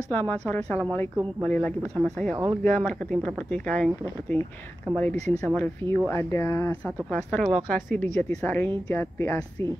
selamat sore. Assalamualaikum. Kembali lagi bersama saya Olga, marketing properti Kaeng Properti. Kembali di sini sama review ada satu klaster lokasi di Jatisari, Jati Asi.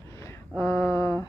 Uh,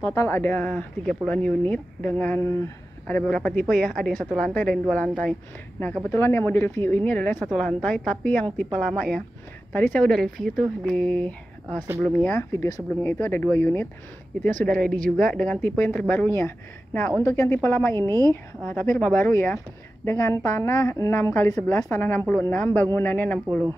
total ada 30-an unit dengan ada beberapa tipe ya, ada yang satu lantai dan dua lantai. Nah, kebetulan yang mau di review ini adalah satu lantai tapi yang tipe lama ya. Tadi saya udah review tuh di uh, sebelumnya, video sebelumnya itu ada dua unit, itu yang sudah ready juga dengan tipe yang terbarunya. Nah, untuk yang tipe lama ini, uh, tapi rumah baru ya, dengan tanah 6 kali 11 tanah 66, bangunannya 60. Oke,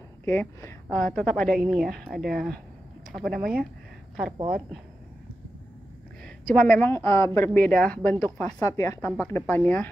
okay. uh, tetap ada ini ya, ada apa namanya carport. Cuma memang uh, berbeda bentuk fasad ya, tampak depannya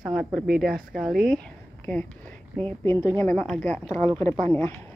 sangat berbeda sekali. Oke, okay. ini pintunya memang agak terlalu ke depan ya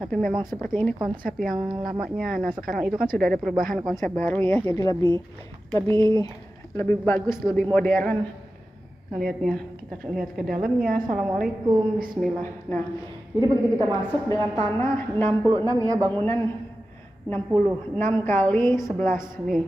tapi memang seperti ini konsep yang lamanya. Nah sekarang itu kan sudah ada perubahan konsep baru ya jadi lebih lebih lebih bagus lebih modern ngelihatnya. Kita lihat ke dalamnya. Assalamualaikum. Bismillah. Nah jadi begitu kita masuk dengan tanah 66 ya bangunan 60 6 kali 11 nih.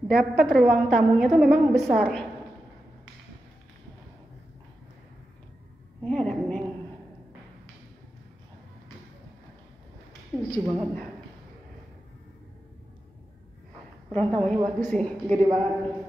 Dapat ruang tamunya tuh memang besar ini ada meng lucu banget. Ruang tamunya bagus sih gede banget.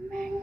Meng.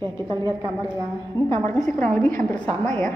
oke kita lihat kamar yang ini kamarnya sih kurang lebih hampir sama ya.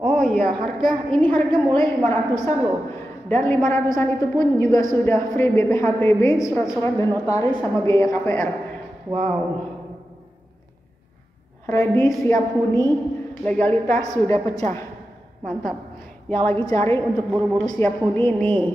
Oh iya harga ini harga mulai 500an loh. Dan 500an itu pun juga sudah free BPHTB surat-surat dan notaris sama biaya KPR wow. Ready siap huni legalitas sudah pecah. Mantap. Yang lagi cari untuk buru-buru siap huni nih.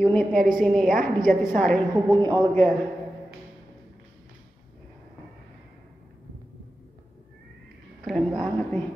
Unitnya di sini ya di Jatisari. Hubungi Olga. Keren banget nih.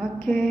Oke.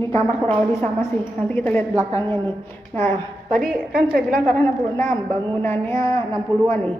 Ini kamar kurang lebih sama sih. Nanti kita lihat belakangnya nih. Nah tadi kan saya bilang tanah 66 bangunannya 60-an nih.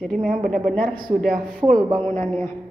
Jadi memang benar-benar sudah full bangunannya.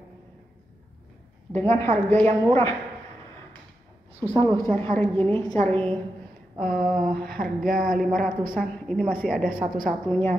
Dengan harga yang murah. Susah loh cari hari gini, cari uh, harga 500-an. Ini masih ada satu-satunya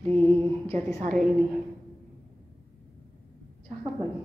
di Jatisari ini. Cakep lagi.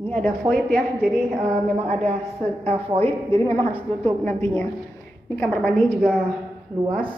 Ini ada void ya, jadi uh, memang ada uh, void, jadi memang harus tutup nantinya. Ini kamar mandi juga luas,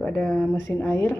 itu ada mesin air.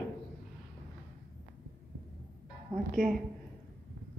Oke.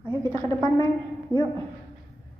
Ayo kita ke depan Meng. Yuk.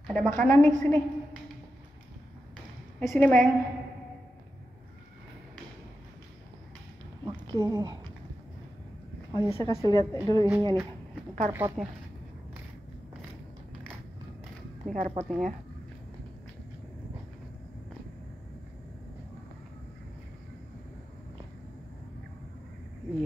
Ada makanan nih sini. Eh sini Meng. Oke. Oh ya saya kasih lihat dulu ininya nih karpotnya ini karpotnya ya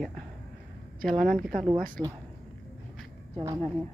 iya. Jalanan kita luas loh. Jalanannya.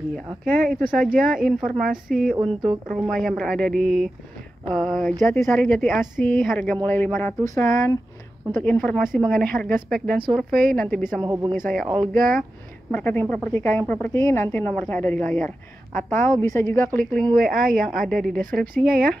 Iya oke. Okay, itu saja informasi untuk rumah yang berada di uh, Jatisari Jati Asi harga mulai 500an untuk informasi mengenai harga spek dan survei nanti bisa menghubungi saya Olga. Marketing properti kayang properti nanti nomornya ada di layar. Atau bisa juga klik link WA yang ada di deskripsinya ya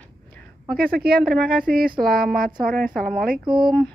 Oke sekian. Terima kasih. Selamat sore. Assalamualaikum